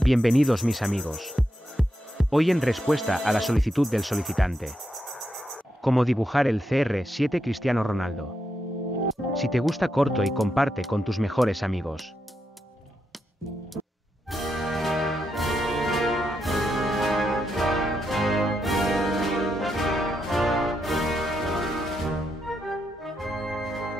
Bienvenidos mis amigos. Hoy en respuesta a la solicitud del solicitante. Cómo dibujar el CR7 Cristiano Ronaldo. Si te gusta corto y comparte con tus mejores amigos.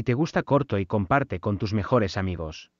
Si te gusta corto y comparte con tus mejores amigos.